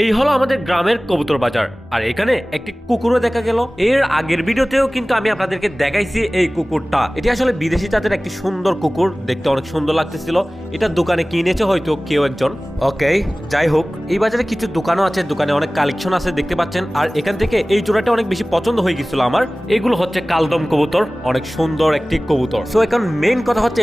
এই হলো আমাদের গ্রামের কবুতর বাজার। আর এখানে একটি কুকুরও দেখা গেল। এর আগের ভিডিওতেও কিন্তু আমি আপনাদেরকে দেখাইছি এই কুকুরটা। এটি আসলে বিদেশি জাতের একটি সুন্দর কুকুর। দেখতে অনেক সুন্দর লাগতেছিল। এটা দোকানে কিনেছে হয়তো কেউ একজন। ওকে, যাই হোক, এই বাজারে কিছু দোকানও আছে, দোকানে অনেক কালেকশন আছে, দেখতে পাচ্ছেন। আর এখান থেকে এই জোড়াটা অনেক বেশি পছন্দ হয়ে গেছিল আমার। এগুলো হচ্ছে কালদম কবুতর, অনেক সুন্দর একটি কবুতর। সো এখন মেইন কথা হচ্ছে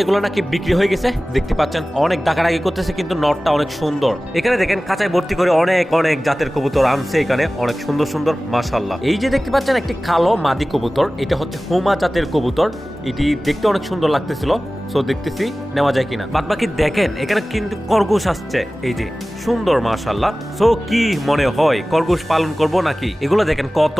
এগুলো নাকি বিক্রি হয়ে গেছে। দেখতে পাচ্ছেন, অনেক ডাকাডাকি করতেছে, কিন্তু নটটা অনেক সুন্দর। এখানে দেখেন কাঁচায় ভর্তি করে অনেক অনেক জাতের কবুতর আনছে এখানে অনেক সুন্দর সুন্দর মাশাল্লাহ এই যে দেখতে পাচ্ছেন একটি কালো মাদি কবুতর এটা হচ্ছে হোমা জাতের কবুতর। এটি দেখতে অনেক সুন্দর লাগতেছিল সো দেখতেছি নেওয়া যায় কিনা। বাদ বাকি দেখেন এখানে কিন্তু খরগোশ আসছে এই যে সুন্দর মাশাল্লাহ সো কি মনে হয় খরগোশ পালন করব নাকি? এগুলো দেখেন কত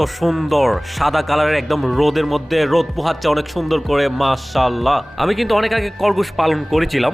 সুন্দর সাদা কালারের একদম রোদের মধ্যে রোদ পোহাচ্ছে অনেক সুন্দর করে মাশাল্লাহ আমি কিন্তু অনেক আগে খরগোশ পালন করেছিলাম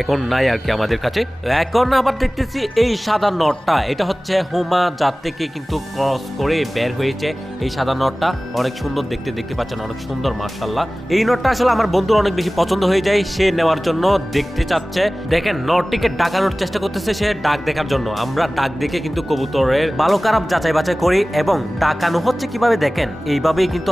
এখন নাই আর কি আমাদের কাছে। এখন আবার দেখতেছি এই সাদা নটটা, এটা হচ্ছে হোমা জাত থেকে কিন্তু ক্রস করে বের হয়েছে। এই সাদা নটটা অনেক সুন্দর দেখতে দেখতে পাচ্ছেন, অনেক সুন্দর মার্শাল্লাহ এই নটটা আসলে আমার বন্ধুর অনেক বেশি পছন্দ হয়ে যায়, সে নেওয়ার জন্য দেখতে চাচ্ছে। দেখেন, নটটিকে ডাকানোর চেষ্টা করতেছে সে ডাক দেখার জন্য। আমরা ডাক দেখে কিন্তু কবুতরের ভালো খারাপ যাচাই বাছাই করি এবং ডাকানো হচ্ছে কীভাবে দেখেন? এইভাবেই কিন্তু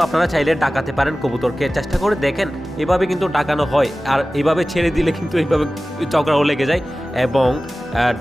আপনারা চাইলে ডাকাতে পারেন কবুতরকে। চেষ্টা করে দেখেন, এভাবে কিন্তু ডাকানো হয়। আর এইভাবে ছেড়ে দিলে কিন্তু এইভাবে চকরাও লেগে যায় এবং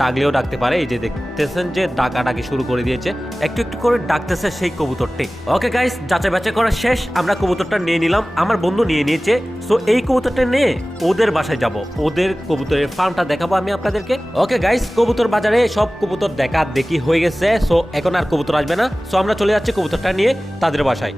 ডাকলেও ডাকতে পারে। এই যে দেখতেছেন যে ডাকা ডাকি শুরু করে দিয়েছে। একটু একটু করে ডাকতেছে সেই কবুতরটি। ওকে গাইস যাচাই বাছাই করা শেষ। আমরা কবুতরটা নিয়ে নিলাম। আমার বন্ধু নিয়ে নিয়েছে। সো এই কবুতরটা নিয়ে ওদের বাসায় যাব। ওদের কবুতরের ফার্মটা দেখাবো আমি আপনাদেরকে। ওকে গাইস কবুতর বাজারে সব কবুতর দেখা দেখি হয়ে গেছে। সো এখন আর কবুতর আসবে না। সো আমরা চলে যাচ্ছি কবুতরটা নিয়ে তাদের বাসায়।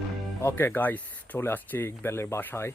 ওকে গাইস চলে আসছি ইকবালের বাসায়।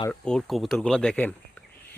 আর ওর কবুতরগুলো দেখেন।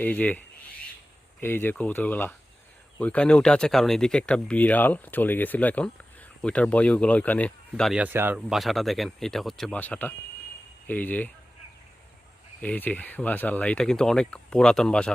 এই যে এই যে কবুতরগুলা। ওইখানে উঠে আছে, কারণ এদিকে একটা বিড়াল চলে গেছিল এখন। ওইটার বয় ওইগুলো ওইখানে দাঁড়িয়ে আছে, আর বাসাটা দেখেন, এটা হচ্ছে বাসাটা। এই যে এই যে মাশাল্লাহ এটা কিন্তু অনেক পুরাতন বাসা।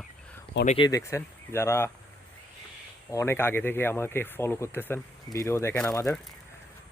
অনেকেই দেখছেন, যারা অনেক আগে থেকে আমাকে ফলো করতেছেন ভিডিও দেখেন আমাদের,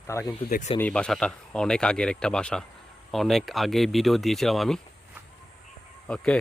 তারা কিন্তু দেখছেন এই বাসাটা, অনেক আগের একটা বাসা। অনেক আগে ভিডিও দিয়েছিলাম আমি। ওকে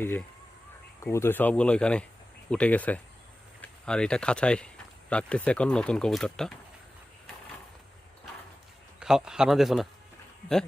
এই যে কবুতর সবগুলো এখানে উঠে গেছে। আর এটা খাঁচায় রাখতেছে এখন নতুন কবুতরটা। হানা দেছো না? হ্যাঁ?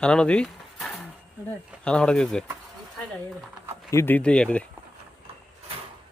হানা দিবি? হানা হঠাৎ দিয়েছে? ই দি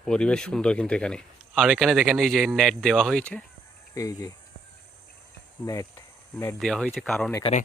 পরিবেশ সুন্দর কিন্তু এখানে। আর এখানে দেখেন এই যে নেট দেওয়া হয়েছে। এই যে নেট নেট দেওয়া হয়েছে কারণ এখানে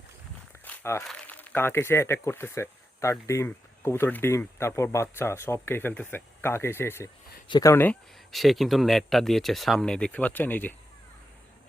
কাক এসে অ্যাটাক করতেছে। তার ডিম। কবুতর ডিম, তারপর বাচ্চা, সব খেয়ে ফেলতেছে। কাক এসে এসে? সে কারণে সে কিন্তু নেটটা দিয়েছে সামনে, দেখতে পাচ্ছেন? এই যে,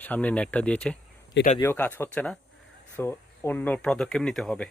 সামনে নেটটা দিয়েছে। এটা দিয়েও কাজ হচ্ছে না। সো অন্য পদক্ষেপ নিতে হবে।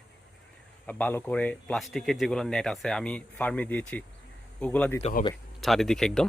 ভালো করে প্লাস্টিকের যেগুলো নেট আছে, আমি ফার্মে দিয়েছি, ওগুলা দিতে হবে। চারিদিকে একদম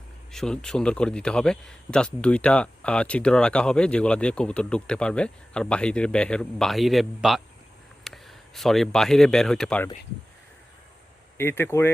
সুন্দর করে দিতে হবে। জাস্ট দুইটা ছিদ্র রাখা হবে, যেগুলো দিয়ে কবুতর ঢুকতে পারবে, আর বাহিরে বের বাহিরে বা সরি বাহিরে বের হইতে পারবে। এতে করে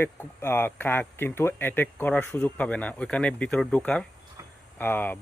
কাক কিন্তু অ্যাটাক করার সুযোগ পাবে না। ওইখানে ভিতরে ঢোকার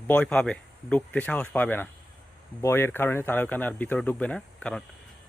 ভয় পাবে, ঢুকতে সাহস পাবে না। ভয়ের কারণে তারা ওখানে আর ভিতরে ঢুকবে না, কারণ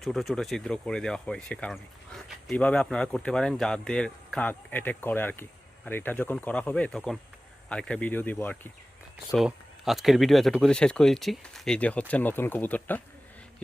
ছোটো ছোটো ছিদ্র করে দেওয়া হয় সে কারণে। এইভাবে আপনারা করতে পারেন যাদের কাক অ্যাটাক করে আর কি। আর এটা যখন করা হবে, তখন আরেকটা ভিডিও দিব আর কি। সো আজকের ভিডিও এতটুকুতে শেষ করে দিচ্ছি। এই যে হচ্ছে নতুন কবুতরটা,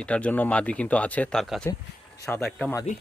এটার জন্য মাদি কিন্তু আছে তার কাছে। সাদা একটা মাদি,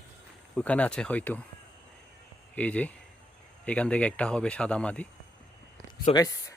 ওইখানে আছে হয়তো। এই যে, এখান থেকে একটা হবে সাদা মাদি। সো গাইস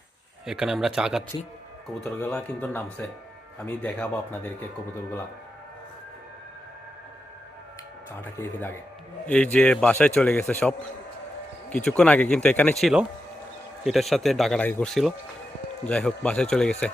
এখানে আমরা চা খাচ্ছি। কবুতরগুলা কিন্তু নামছে। আমি দেখাবো আপনাদেরকে কবুতরগুলা। চাটা খেয়ে ফেলে আগে। এই যে বাসায় চলে গেছে সব। কিছুক্ষণ আগে কিন্তু এখানে ছিল। এটার সাথে ডাকাডাকি করছিল। যাই হোক, বাসায় চলে গেছে।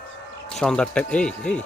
সন্ধ্যার টাইম এই এই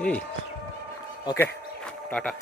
এই। Okay tata.